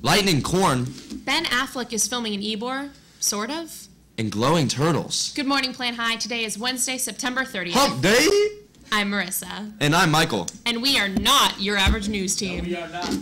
Lightning corn Ben Affleck is filming an Ybor, sort of. and glowing turtles. Good morning, Plant High. Today is Wednesday, September 30th. Hump day! I'm Marissa, And I'm Michael. and we are not your average news team. We are not.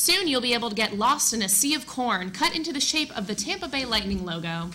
Soon you'll be able to get lost in a sea of corn cut into the shape of the Tampa Bay Lightning logo.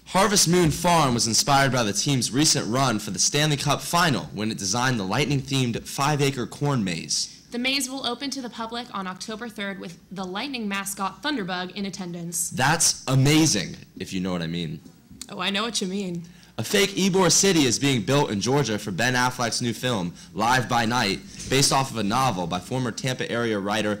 Harvest Moon Farm was inspired by the team's recent run for the Stanley Cup final when it designed the lightning themed five acre corn maze. The maze will open to the public on October 3rd with the Lightning mascot Thunderbug in attendance. That's amazing, if you know what I mean. Oh, I know what you mean. A fake Ybor City is being built in Georgia for Ben Affleck's new film, Live by Night, based off of a novel by former Tampa area writer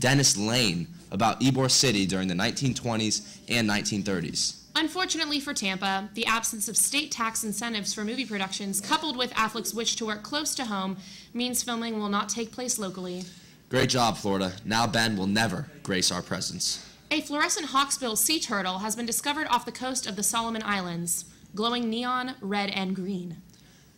Dennis Lehane about Ybor City during the 1920s and 1930s. Unfortunately for Tampa, the absence of state tax incentives for movie productions, coupled with Affleck's wish to work close to home, means filming will not take place locally. Great job, Florida. Now Ben will never grace our presence. A fluorescent hawksbill sea turtle has been discovered off the coast of the Solomon Islands, glowing neon red and green.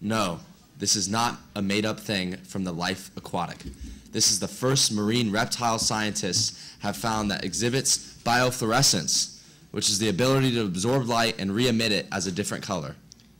No, this is not a made up thing from the Life Aquatic. This is the first marine reptile scientists have found that exhibits biofluorescence, which is the ability to absorb light and re emit it as a different color.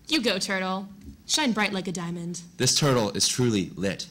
You go, turtle. Shine bright like a diamond. This turtle is truly lit.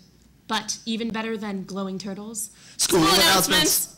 But even better than glowing turtles, School announcements!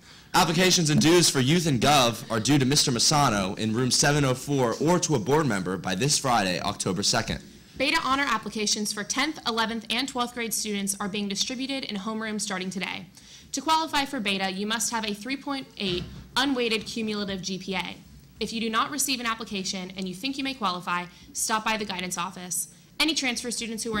Applications and dues for Youth and Gov are due to Mr. Masano in room 704 or to a board member by this Friday, October 2nd. Beta honor applications for 10th, 11th, and 12th grade students are being distributed in homeroom starting today. To qualify for beta, you must have a 3.8 unweighted cumulative GPA. If you do not receive an application and you think you may qualify, stop by the guidance office. Any transfer students who are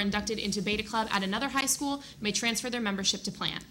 inducted into Beta Club at another high school may transfer their membership to Plant.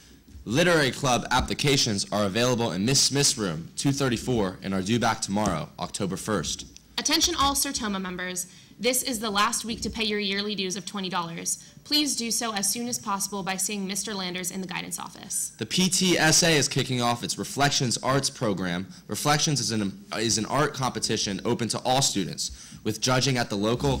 Literary Club applications are available in Miss Smith's room, 234, and are due back tomorrow, October 1st. Attention all Sertoma members, this is the last week to pay your yearly dues of $20. Please do so as soon as possible by seeing Mr. Landers in the guidance office. The PTSA is kicking off its Reflections Arts program. Reflections is an, is an art competition open to all students, with judging at the local,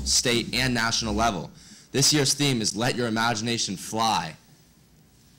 state, and national level. This year's theme is Let Your Imagination Fly.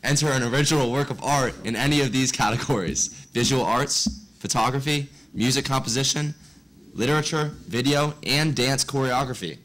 Enter an original work of art in any of these categories visual arts, photography, music composition, literature, video, and dance choreography.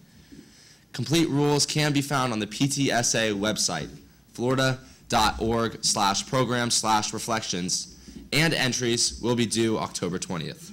Complete rules can be found on the PTSA website, florida.org slash program slash reflections, and entries will be due October 20th.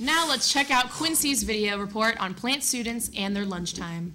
Now let's check out Quincy's video report on plant students and their lunchtime.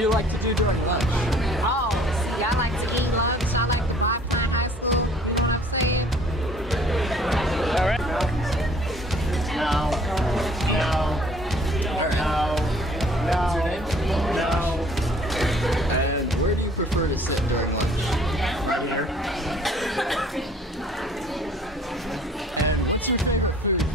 do you like to do during lunch?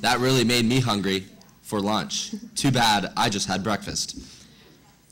That really made me hungry for lunch. Too bad I just had breakfast.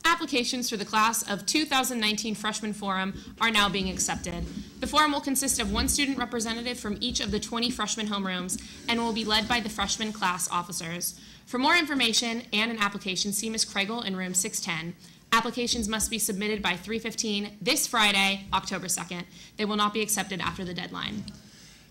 Applications for the class of 2019 Freshman Forum are now being accepted. The forum will consist of one student representative from each of the 20 freshman homerooms and will be led by the freshman class officers. For more information and an application, see Ms. Kreigel in room 610. Applications must be submitted by 3:15 this Friday, October 2nd. They will not be accepted after the deadline.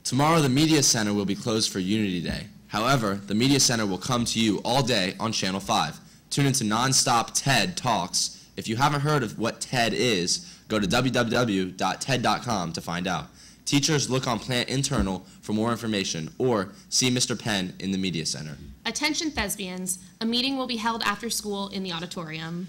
Tomorrow, the Media Center will be closed for Unity Day. However, the Media Center will come to you all day on Channel 5. Tune into nonstop TED Talks. If you haven't heard of what TED is, go to www.ted.com to find out. Teachers look on Plant Internal for more information or see Mr. Penn in the Media Center. Attention thespians, a meeting will be held after school in the auditorium.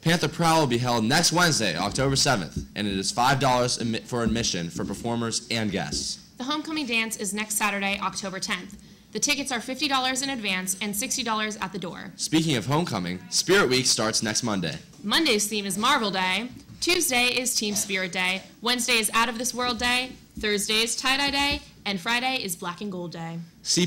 Panther Prowl will be held next Wednesday, October 7th, and it is $5 for admission for performers and guests. The homecoming dance is next Saturday, October 10th. The tickets are $50 in advance and $60 at the door. Speaking of homecoming, Spirit Week starts next Monday. Monday's theme is Marvel Day. Tuesday is Team Spirit Day. Wednesday is Out of This World Day. Thursday is Tie Dye Day. And Friday is Black and Gold Day. See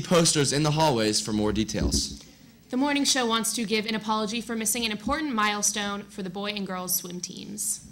posters in the hallways for more details. The morning show wants to give an apology for missing an important milestone for the boy and girls swim teams.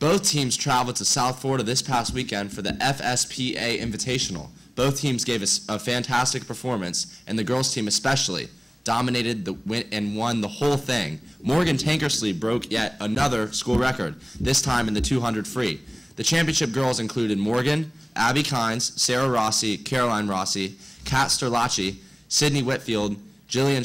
Both teams traveled to South Florida this past weekend for the FSPA Invitational. Both teams gave us a fantastic performance, and the girls team especially dominated the win and won the whole thing. Morgan Tankersley broke yet another school record, this time in the 200 free. The championship girls included Morgan, Abby Kynes, Sarah Rossi, Caroline Rossi, Kat Sterlacci, Sydney Whitfield, Jillian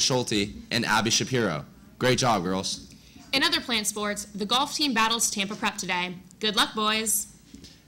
Schulte, and Abby Shapiro. Great job, girls. In other plant sports, the golf team battles Tampa Prep today. Good luck, boys.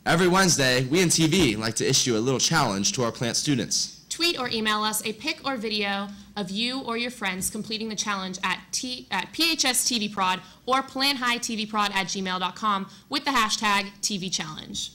Every Wednesday, we in TV like to issue a little challenge to our plant students. Tweet or email us a pic or video of you or your friends completing the challenge at, T, at PHSTVProd or planthightvprod at gmail.com with the hashtag TV Challenge.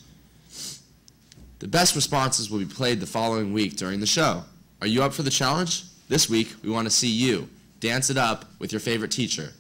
The best responses will be played the following week during the show. Are you up for the challenge? This week, we want to see you dance it up with your favorite teacher.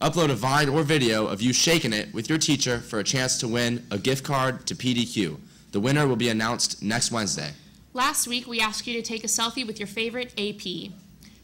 Upload a Vine or video of you shaking it with your teacher for a chance to win a gift card to PDQ. The winner will be announced next Wednesday. Last week, we asked you to take a selfie with your favorite AP.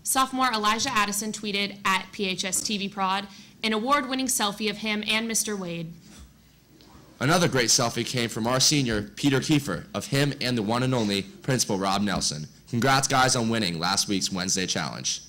Sophomore Elijah Addison tweeted at PHS TV Prod an award winning selfie of him and Mr. Wade. Another great selfie came from our senior, Peter Kiefer, of him and the one and only Principal Rob Nelson. Congrats, guys, on winning last week's Wednesday challenge.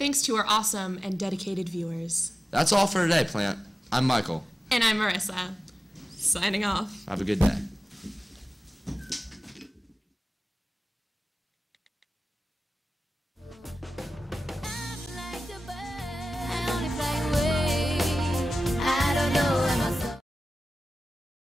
Thanks to our awesome and dedicated viewers. That's all for today, Plant. I'm Michael. And I'm Marissa. Signing off. Have a good day.